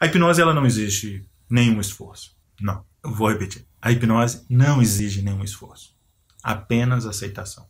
A hipnose ela não exige nenhum esforço. Não. Eu vou repetir. A hipnose não exige nenhum esforço. Apenas aceitação.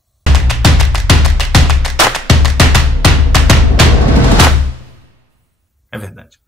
É verdade.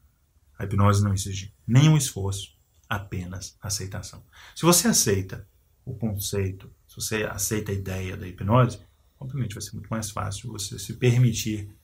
A hipnose não exige nenhum esforço, apenas aceitação. Se você aceita o conceito, se você aceita a ideia da hipnose, obviamente vai ser muito mais fácil você se permitir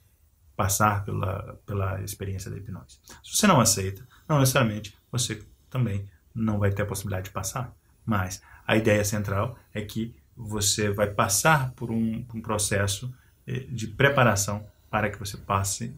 passar pela, pela experiência da hipnose. Se você não aceita, não necessariamente você também não vai ter a possibilidade de passar. Mas a ideia central é que você vai passar por um, um processo eh, de preparação para que você passe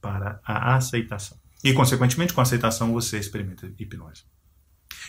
para a aceitação. E, consequentemente, com a aceitação, você experimenta hipnose.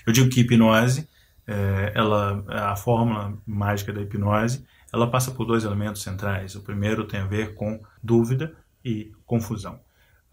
Eu digo que hipnose, é, ela, a fórmula mágica da hipnose, ela passa por dois elementos centrais. O primeiro tem a ver com dúvida e confusão.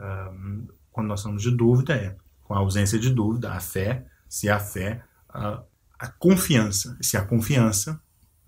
Um, quando nós falamos de dúvida, é com a ausência de dúvida, a fé, se há fé, a, a confiança. Se há confiança,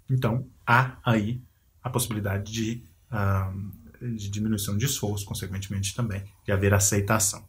então há aí a possibilidade de, um, de diminuição de esforço, consequentemente também, de haver aceitação.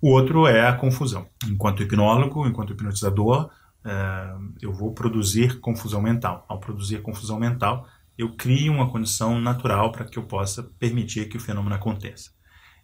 O outro é a confusão. Enquanto hipnólogo, enquanto hipnotizador, eu vou produzir confusão mental. Ao produzir confusão mental, eu crio uma condição natural para que eu possa permitir que o fenômeno aconteça.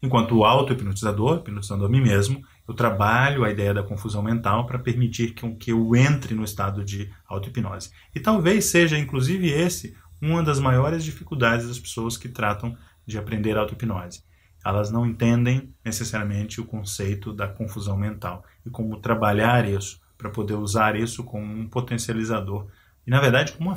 Enquanto auto-hipnotizador, hipnotizando a mim mesmo, eu trabalho a ideia da confusão mental para permitir que, que eu entre no estado de auto-hipnose. E talvez seja, inclusive, esse uma das maiores dificuldades das pessoas que tratam de aprender auto-hipnose. Elas não entendem necessariamente o conceito da confusão mental e como trabalhar isso para poder usar isso como um potencializador e, na verdade, como uma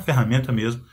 ferramenta mesmo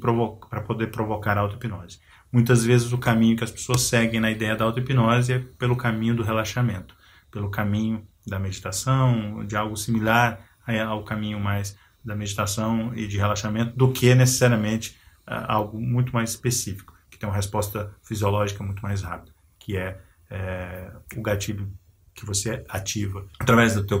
para poder provocar a auto-hipnose. Muitas vezes o caminho que as pessoas seguem na ideia da auto-hipnose é pelo caminho do relaxamento, pelo caminho da meditação, de algo similar ao caminho mais da meditação e de relaxamento, do que necessariamente algo muito mais específico, que tem uma resposta fisiológica muito mais rápida, que é, é o gatilho que você ativa através do teu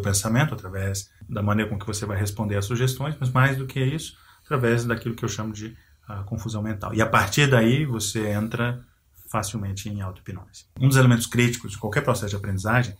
pensamento, através da maneira com que você vai responder às sugestões, mas mais do que isso, através daquilo que eu chamo de uh, confusão mental. E a partir daí você entra facilmente em auto-hipnose. Um dos elementos críticos de qualquer processo de aprendizagem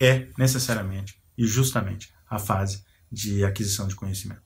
é necessariamente e justamente a fase de aquisição de conhecimento.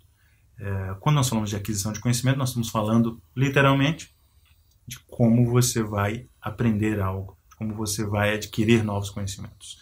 É, quando nós falamos de aquisição de conhecimento, nós estamos falando literalmente de como você vai aprender algo, de como você vai adquirir novos conhecimentos.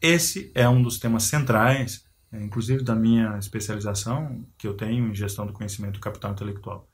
Esse é um dos temas centrais, inclusive da minha especialização que eu tenho em gestão do conhecimento do capital intelectual.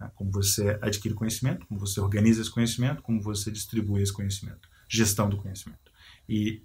Né? Como você adquire conhecimento, como você organiza esse conhecimento, como você distribui esse conhecimento, gestão do conhecimento. E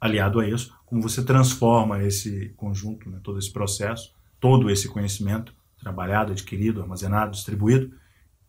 aliado a isso, como você transforma esse conjunto, né, todo esse processo, todo esse conhecimento trabalhado, adquirido, armazenado, distribuído,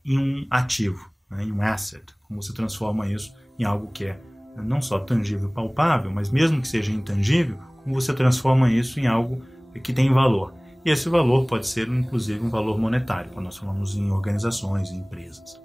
em um ativo, né, em um asset, como você transforma isso em algo que é não só tangível palpável, mas mesmo que seja intangível, como você transforma isso em algo que tem valor. E esse valor pode ser, inclusive, um valor monetário, quando nós falamos em organizações e empresas.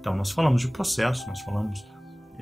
Então, nós falamos de processos, nós falamos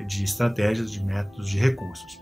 de estratégias, de métodos, de recursos.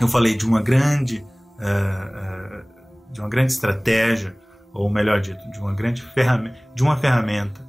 Eu falei de uma grande, uh, uh, de uma grande estratégia, ou melhor dito, de uma grande ferramenta, de uma ferramenta.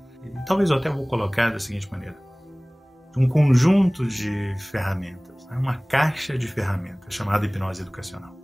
Talvez eu até vou colocar da seguinte maneira: de um conjunto de ferramentas é uma caixa de ferramentas chamada hipnose educacional,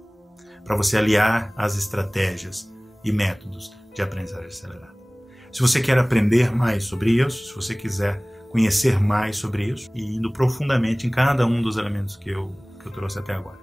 para você aliar as estratégias e métodos de aprendizagem acelerada. Se você quer aprender mais sobre isso, se você quiser conhecer mais sobre isso e indo profundamente em cada um dos elementos que eu, que eu trouxe até agora.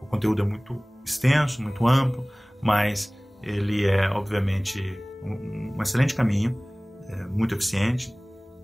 O conteúdo é muito extenso, muito amplo, mas ele é, obviamente, um, um excelente caminho, é, muito eficiente,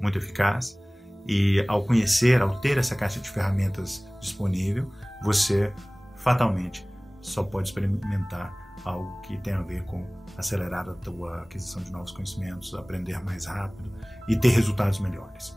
muito eficaz e ao conhecer, ao ter essa caixa de ferramentas disponível, você fatalmente só pode experimentar algo que tem a ver com acelerar a tua aquisição de novos conhecimentos, aprender mais rápido e ter resultados melhores.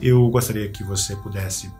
Eu gostaria que você pudesse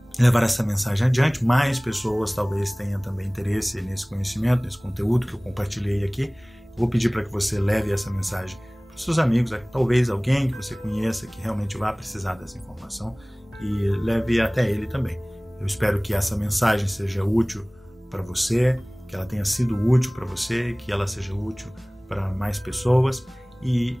levar essa mensagem adiante, mais pessoas talvez tenham também interesse nesse conhecimento, nesse conteúdo que eu compartilhei aqui. vou pedir para que você leve essa mensagem seus amigos, talvez alguém que você conheça que realmente vá precisar dessa informação e leve até ele também. Eu espero que essa mensagem seja útil para você, que ela tenha sido útil para você, que ela seja útil para mais pessoas e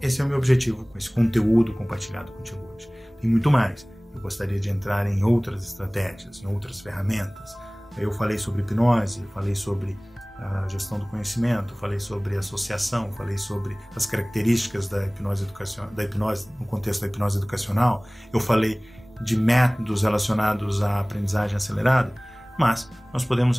esse é o meu objetivo com esse conteúdo compartilhado contigo hoje. Tem muito mais. Eu gostaria de entrar em outras estratégias, em outras ferramentas, Eu falei sobre hipnose, falei sobre a gestão do conhecimento, falei sobre associação, falei sobre as características da hipnose educacional, da hipnose no contexto da hipnose educacional. Eu falei de métodos relacionados à aprendizagem acelerada, mas nós podemos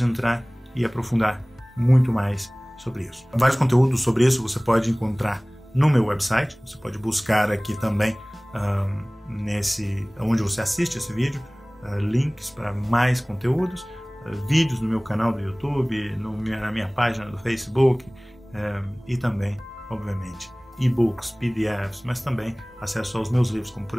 entrar e aprofundar muito mais sobre isso. Vários conteúdos sobre isso você pode encontrar no meu website. Você pode buscar aqui também um, nesse onde você assiste esse vídeo uh, links para mais conteúdos, uh, vídeos no meu canal do YouTube, no, na minha página do Facebook uh, e também, obviamente, e-books, PDFs, mas também acesso aos meus livros, como por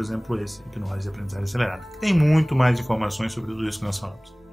exemplo esse, Hipnose e Aprendizagem Acelerada, tem muito mais informações sobre tudo isso que nós falamos.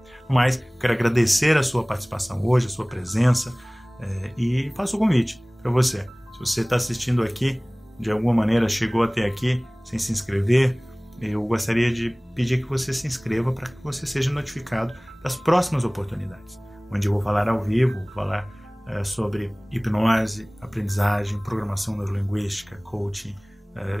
Mas quero agradecer a sua participação hoje, a sua presença é, e faço o convite para você. Se você está assistindo aqui, de alguma maneira chegou até aqui sem se inscrever, eu gostaria de pedir que você se inscreva para que você seja notificado das próximas oportunidades, onde eu vou falar ao vivo, vou falar é, sobre hipnose, aprendizagem, programação neurolinguística, coaching, é,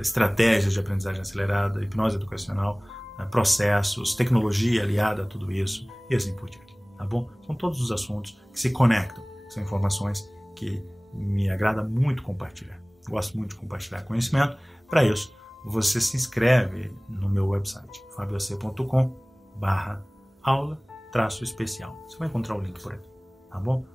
estratégias de aprendizagem acelerada, hipnose educacional, processos, tecnologia aliada a tudo isso e assim por diante. Tá bom? São todos os assuntos que se conectam, são informações que me agrada muito compartilhar. Gosto muito de compartilhar conhecimento. Para isso, você se inscreve no meu website, fabioc.com barra aula traço especial. Você vai encontrar o link por aí. Tá bom?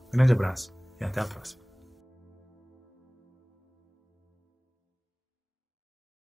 Um grande abraço e até a próxima.